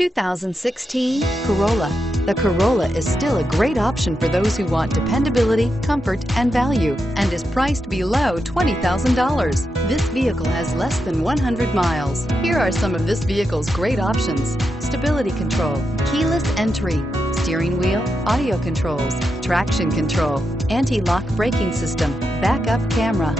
2016 Corolla. The Corolla is still a great option for those who want dependability, comfort, and value, and is priced below $20,000. This vehicle has less than 100 miles. Here are some of this vehicle's great options. Stability control, keyless entry, steering wheel, audio controls, traction control, anti-lock braking system, backup camera,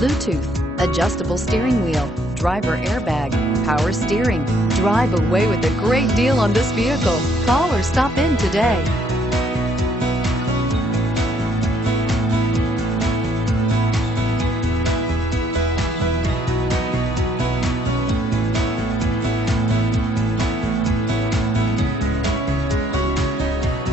Bluetooth, adjustable steering wheel, driver airbag, power steering. Drive away with a great deal on this vehicle. Call or stop in today.